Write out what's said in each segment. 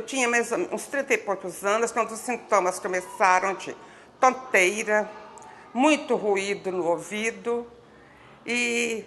Eu tinha mais uns 30 e poucos anos quando os sintomas começaram de tonteira, muito ruído no ouvido e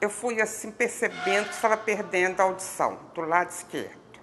eu fui assim percebendo que estava perdendo a audição do lado esquerdo.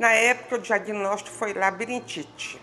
Na época o diagnóstico foi labirintite.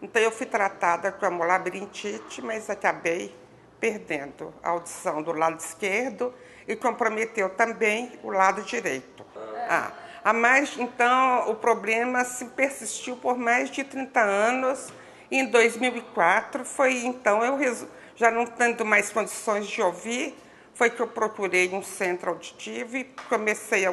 Então eu fui tratada como labirintite, mas acabei perdendo a audição do lado esquerdo e comprometeu também o lado direito. Ah, a mais, então, o problema se persistiu por mais de 30 anos. Em 2004 foi então eu já não tendo mais condições de ouvir, foi que eu procurei um centro auditivo e comecei a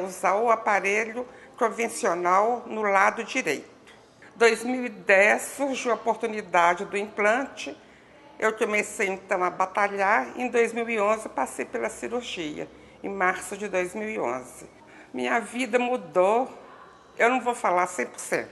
usar o aparelho convencional no lado direito. 2010 surgiu a oportunidade do implante. Eu comecei então a batalhar. Em 2011 passei pela cirurgia, em março de 2011. Minha vida mudou, eu não vou falar 100%,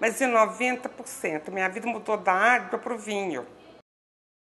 mas em 90%. Minha vida mudou da água para o vinho.